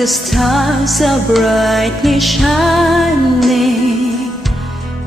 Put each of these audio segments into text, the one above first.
the stars are brightly shining.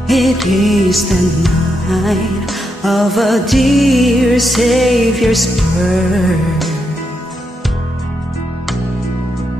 It is the night of a dear Savior's birth.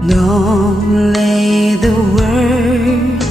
Don't lay the word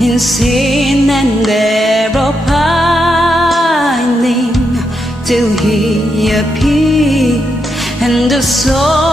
in sin and error pining till He appeared and the soul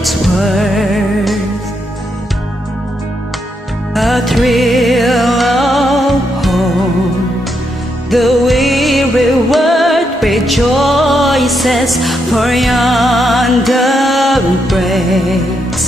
its worth. A thrill of hope, the weary world rejoices, for yonder breaks,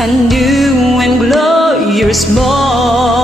and new and glorious morn.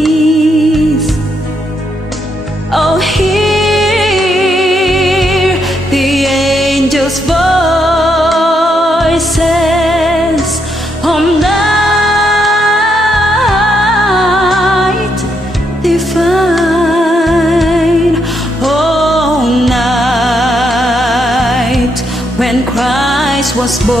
Christ was born.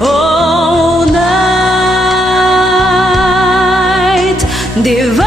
Oh, night divine.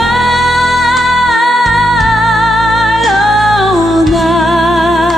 Oh, night.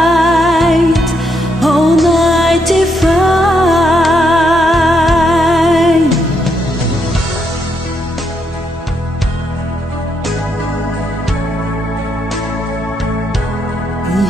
Oh, night divine.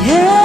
Yeah.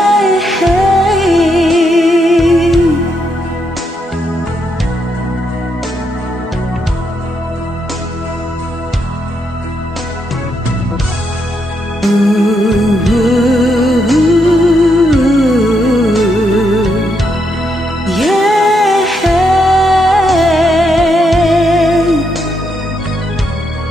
Ooh,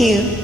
you